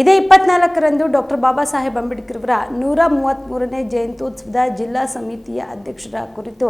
ಇದೇ ಇಪ್ಪತ್ನಾಲ್ಕರಂದು ಡಾಕ್ಟರ್ ಬಾಬಾ ಸಾಹೇಬ್ ಅಂಬೇಡ್ಕರ್ ಅವರ ನೂರ ಮೂವತ್ತ್ಮೂರನೇ ಜಯಂತ್ಯೋತ್ಸವದ ಜಿಲ್ಲಾ ಸಮಿತಿಯ ಅಧ್ಯಕ್ಷರ ಕುರಿತು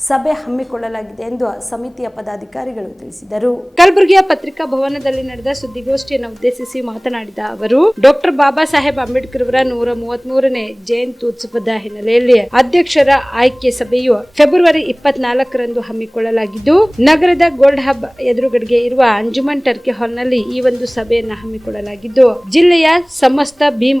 ಸಭೆ ಹಮ್ಮಿಕೊಳ್ಳಲಾಗಿದೆ ಎಂದು ಸಮಿತಿಯ ಪದಾಧಿಕಾರಿಗಳು ತಿಳಿಸಿದರು. ಕಲಬುರಗಿಯ ಪತ್ರಿಕಾ ಭವನದಲ್ಲಿ ನಡೆದ ಸುದ್ದಿಗೋಷ್ಠಿಯನ್ನು ಉದ್ದೇಶಿಸಿ ಮಾತನಾಡಿದ ಅವರು, ಡಾಕ್ಟರ್ ಬಾಬಾ ಸಾಹೇಬ್ ಅಂಬೇಡ್ಕರ್ ಅವರ ನೂರ ಮೂವತ್ಮೂರನೇ ಜಯಂತ್ಯೋತ್ಸವದ ಹಿನ್ನೆಲೆಯಲ್ಲಿ ಅಧ್ಯಕ್ಷರ ಆಯ್ಕೆ ಸಭೆಯು ಫೆಬ್ರವರಿ ಇಪ್ಪತ್ನಾಲ್ಕರಂದು ಹಮ್ಮಿಕೊಳ್ಳಲಾಗಿದ್ದು, ನಗರದ ಗೋಲ್ಡ್ ಹಬ್ ಎದುರುಗಡೆಗೆ ಇರುವ ಅಂಜುಮನ್ ಟರ್ಕಿ ಹಾಲ್ನಲ್ಲಿ ಈ ಒಂದು ಸಭೆಯನ್ನು ಹಮ್ಮಿಕೊಳ್ಳಲಾಗಿದ್ದು ಜಿಲ್ಲೆಯ ಸಮಸ್ತ ಭೀಮ್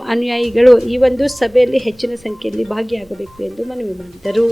ಅನುಯಾಯಿಗಳು ಈ ಒಂದು ಸಭೆಯಲ್ಲಿ ಹೆಚ್ಚಿನ ಸಂಖ್ಯೆಯಲ್ಲಿ ಭಾಗಿಯಾಗಬೇಕು ಎಂದು ಮನವಿ ಮಾಡಿದರು.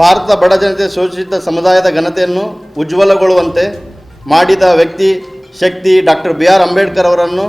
ಭಾರತ ಬಡ ಜನತೆ ಶೋಷಿತ ಸಮುದಾಯದ ಘನತೆಯನ್ನು ಉಜ್ವಲಗೊಳ್ಳುವಂತೆ ಮಾಡಿದ ವ್ಯಕ್ತಿ ಶಕ್ತಿ ಡಾಕ್ಟರ್ ಬಿ ಆರ್ ಅಂಬೇಡ್ಕರ್ ಅವರನ್ನು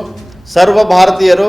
ಸರ್ವ ಭಾರತೀಯರು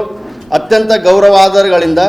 ಅತ್ಯಂತ ಗೌರವಾದರಗಳಿಂದ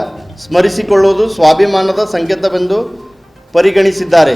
ಸ್ಮರಿಸಿಕೊಳ್ಳುವುದು ಸ್ವಾಭಿಮಾನದ ಸಂಕೇತವೆಂದು ಪರಿಗಣಿಸಿದ್ದಾರೆ.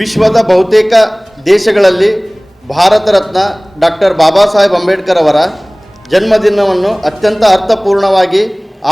ವಿಶ್ವದ ಬಹುತೇಕ ದೇಶಗಳಲ್ಲಿ ಭಾರತ ರತ್ನ ಡಾಕ್ಟರ್ ಬಾಬಾ ಸಾಹೇಬ್ ಅಂಬೇಡ್ಕರ್ ಅವರ ಜನ್ಮದಿನವನ್ನು ಅತ್ಯಂತ ಅರ್ಥಪೂರ್ಣವಾಗಿ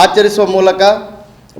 ಆಚರಿಸುವ ಮೂಲಕ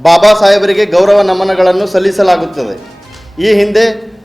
ಬಾಬಾ ಸಾಹೇಬರಿಗೆ ಗೌರವ ನಮನಗಳನ್ನು ಸಲ್ಲಿಸಲಾಗುತ್ತದೆ. ಈ ಹಿಂದೆ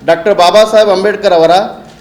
ಡಾಕ್ಟರ್ ಬಾಬಾ ಸಾಹೇಬ್ ಅಂಬೇಡ್ಕರ್ ಅವರ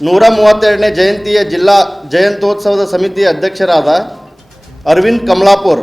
ನೂರ ಮೂವತ್ತೆರಡನೇ ಜಯಂತಿಯ ಜಿಲ್ಲಾ ಜಯಂತ್ಯೋತ್ಸವದ ಸಮಿತಿಯ ಅಧ್ಯಕ್ಷರಾದ ಅರವಿಂದ್ ಕಮಲಾಪುರ್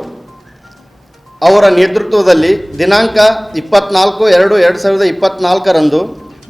ಅವರ ನೇತೃತ್ವದಲ್ಲಿ ದಿನಾಂಕ ಇಪ್ಪತ್ನಾಲ್ಕು ಎರಡು ಎರಡು ಸಾವಿರದ ಇಪ್ಪತ್ನಾಲ್ಕರಂದು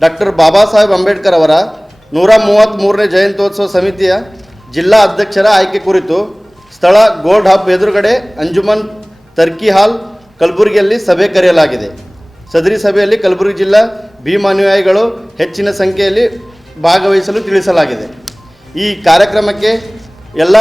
ಡಾಕ್ಟರ್ ಬಾಬಾ ಸಾಹೇಬ್ ಅಂಬೇಡ್ಕರ್ ಅವರ ನೂರ ಮೂವತ್ತ್ಮೂರನೇ ಜಯಂತ್ಯೋತ್ಸವ ಸಮಿತಿಯ ಜಿಲ್ಲಾ ಅಧ್ಯಕ್ಷರ ಆಯ್ಕೆ ಕುರಿತು ಸ್ಥಳ, ಗೋಲ್ಡ್ ಹಬ್ ಎದುರುಗಡೆ ಅಂಜುಮನ್ ತರ್ಕಿ ಹಾಲ್ ಕಲಬುರಗಿಯಲ್ಲಿ ಸಭೆ ಕರೆಯಲಾಗಿದೆ. ಸದರಿ ಸಭೆಯಲ್ಲಿ ಕಲಬುರಗಿ ಜಿಲ್ಲಾ ಭೀಮ ಅನುಯಾಯಿಗಳು ಹೆಚ್ಚಿನ ಸಂಖ್ಯೆಯಲ್ಲಿ ಭಾಗವಹಿಸಲು ತಿಳಿಸಲಾಗಿದೆ. ಈ ಕಾರ್ಯಕ್ರಮಕ್ಕೆ ಎಲ್ಲ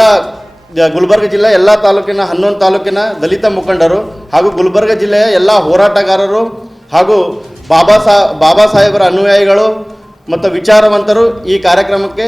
ಗುಲ್ಬರ್ಗ ಜಿಲ್ಲೆ ಎಲ್ಲ ತಾಲೂಕಿನ, ಹನ್ನೊಂದು ತಾಲೂಕಿನ ದಲಿತ ಮುಖಂಡರು ಹಾಗೂ ಗುಲ್ಬರ್ಗ ಜಿಲ್ಲೆಯ ಎಲ್ಲ ಹೋರಾಟಗಾರರು ಹಾಗೂ ಬಾಬಾ ಸಾ, ಬಾಬಾ ಸಾಹೇಬರ ಅನುಯಾಯಿಗಳು ಮತ್ತು ವಿಚಾರವಂತರು ಈ ಕಾರ್ಯಕ್ರಮಕ್ಕೆ